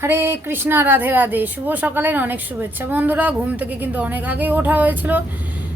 হরে কৃষ্ণা, রাধে রাধে। শুভ সকালের অনেক শুভেচ্ছা। বন্ধুরা, ঘুম থেকে কিন্তু অনেক আগেই ওঠা হয়েছিল।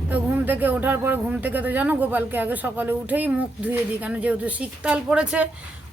তো ঘুম থেকে ওঠার পর, ঘুম থেকে তো জানো, গোপালকে আগে সকালে উঠেই মুখ ধুয়ে দিই। কেন, যেহেতু শীতকাল পড়েছে,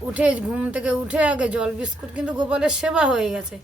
উঠে ঘুম থেকে উঠে আগে জল, বিস্কুট কিন্তু গোপালের সেবা হয়ে গেছে।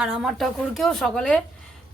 আর আমার ঠাকুরকেও সকালে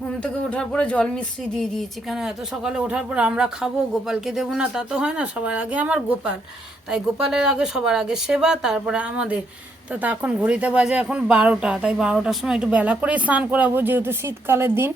ঘুম থেকে ওঠার পরে জল মিশ্রি দিয়ে দিয়েছি। কেন, এত সকালে ওঠার পর আমরা খাব, গোপালকে দেবো না, তা তো হয় না। সবার আগে আমার গোপাল। তাই গোপালের আগে সবার আগে সেবা, তারপরে আমাদের তো তখন ঘড়িতে বাজে এখন বারোটা, তাই বারোটার সময় একটু বেলা করেই স্নান করাবো। যেহেতু শীতকালের দিন,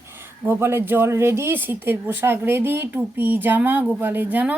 গোপালের জল রেডি শীতের পোশাক রেডি টুপি, জামা, গোপালের যেন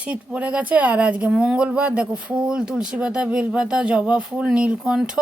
শীত পড়ে গেছে। আর আজকে মঙ্গলবার, দেখো ফুল, তুলসী পাতা, বেলপাতা, জবা ফুল, নীলকণ্ঠ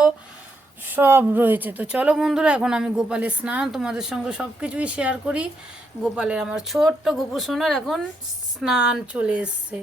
সব রয়েছে। তো চলো বন্ধুরা, এখন আমি গোপালের স্নান, তোমাদের সঙ্গে সব কিছুই শেয়ার করি। গোপালের আমার ছোট্ট গোপু সোনার এখন স্নান চলে এসছে।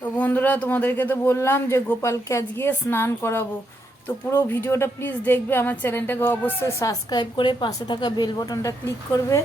তো বন্ধুরা, তোমাদেরকে তো বললাম যে গোপালকে আজকে স্নান করাবো। তো পুরো ভিডিওটা প্লিজ দেখবে, আমার চ্যানেলটাকে অবশ্যই সাবস্ক্রাইব করে পাশে থাকা বেল বটনটা ক্লিক করবে।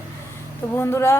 তো বন্ধুরা,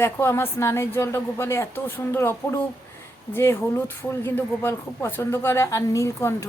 দেখো আমার স্নানের জলটা গোপালে এত সুন্দর, অপরূপ যে হলুদ ফুল কিন্তু গোপাল খুব পছন্দ করে, আর নীলকণ্ঠ।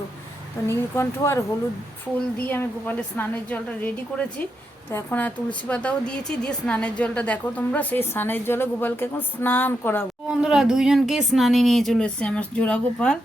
তো নীলকণ্ঠ আর হলুদ ফুল দিয়ে আমি গোপালের স্নানের জলটা রেডি করেছি। তো এখন আর তুলসী পাতাও দিয়েছি, দিয়ে স্নানের জলটা দেখো তোমরা, সেই স্নানের জলে গোপালকে এখন স্নান করাবো। বন্ধুরা, দুইজনকে স্নানে নিয়ে চলে এসছে আমার জোড়া গোপাল।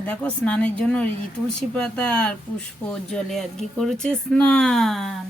দেখো, স্নানের জন্য তুলসী পাতা আর পুষ্প জলে আর কি করেছে স্নান।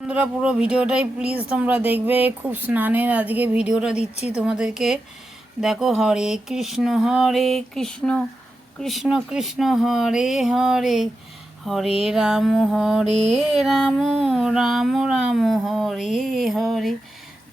বন্ধুরা, পুরো ভিডিওটাই প্লিজ তোমরা দেখবে। খুব স্নানের আজকে ভিডিওটা দিচ্ছি তোমাদেরকে। দেখো, হরে কৃষ্ণ হরে কৃষ্ণ কৃষ্ণ কৃষ্ণ, হরে হরে হরে রাম হরে রাম রাম রাম, হরে হরে।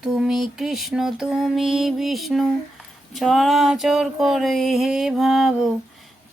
তুমি কৃষ্ণ, তুমি বিষ্ণু চরাচর করে হে ভাবো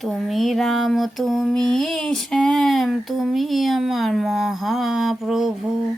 তুমি রাম, তুমি শ্যাম, তুমি আমার মহাপ্রভু।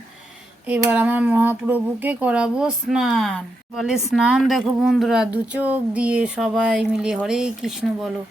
এবার আমার মহাপ্রভুকে করাবো স্নান। বলে, স্নান দেখো বন্ধুরা, দু চোখ দিয়ে সবাই মিলে হরে কৃষ্ণ বলো।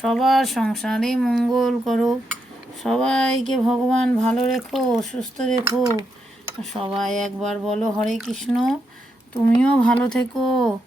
সবার সংসারে মঙ্গল করো। সবাইকে ভগবান ভালো রেখো, সুস্থ রেখো। সবাই একবার বলো, হরে কৃষ্ণ, তুমিও ভালো থেকো।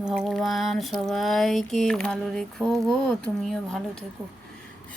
ভগবান সবাইকে ভালো রেখো গো, তুমিও ভালো থেকো।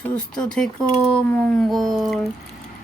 সুস্থ থেকো, মঙ্গল।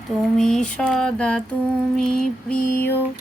তুমি সদা তুমি প্রিয়,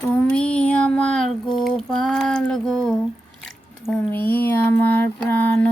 তুমি আমার গোপাল গো। তুমি আমার প্রাণ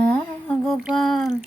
গোপাল।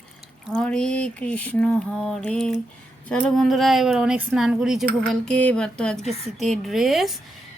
হরে কৃষ্ণ, হরে। চলো বন্ধুরা, এবার অনেক স্নান করিয়েছে গোপালকে। এবার তো আজকে শীতের ড্রেস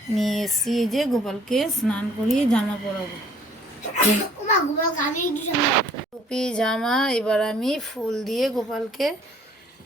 নিয়ে এসছি যে গোপালকে স্নান করিয়ে জামা পরাবো। টুপি, জামা, এবার আমি ফুল দিয়ে গোপালকে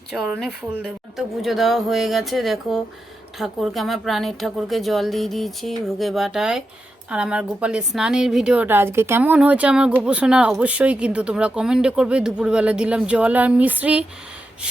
চরণে ফুল দেবো। তো পুজো দেওয়া হয়ে গেছে, দেখো, ঠাকুরকে, আমার প্রাণের ঠাকুরকে জল দিয়ে দিয়েছি ভোগে বাটায়। আর আমার গোপালের স্নানের ভিডিওটা আজকে কেমন হয়েছে আমার গোপোষণার অবশ্যই কিন্তু তোমরা কমেন্টে করবে। দুপুরবেলা দিলাম জল আর মিশ্রি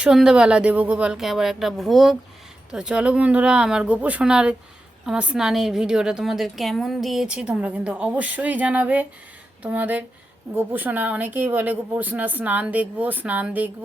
সন্ধেবেলা দেবো গোপালকে আবার একটা ভোগ। তো চলো বন্ধুরা, আমার গোপোষণার আমার স্নানের ভিডিওটা তোমাদের কেমন দিয়েছি, তোমরা কিন্তু অবশ্যই জানাবে। তোমাদের গোপুসোনা অনেকেই বলে গোপুসোনা স্নান দেখব স্নান দেখব।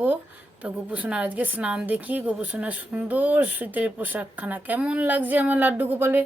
তো গোপুসোনার আজকে স্নান দেখি। গোপুসোনার সুন্দর শীতের পোশাকখানা, কেমন লাগছে আমার লাড্ডু গোপালে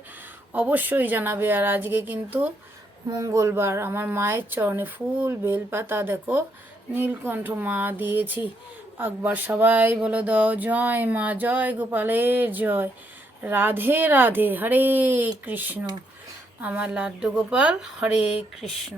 অবশ্যই জানাবে। আর আজকে কিন্তু মঙ্গলবার, আমার মায়ের চরণে ফুল, বেলপাতা, দেখো, নীলকণ্ঠ মা দিয়েছি। একবার সবাই বলে দাও, জয় মা, জয় গোপালের জয়। রাধে রাধে, হরে কৃষ্ণ। আমার লাড্ডু গোপাল, হরে কৃষ্ণ।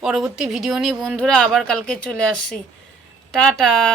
পরবর্তী ভিডিও নিয়ে বন্ধুরা আবার কালকে চলে আসি টাটা।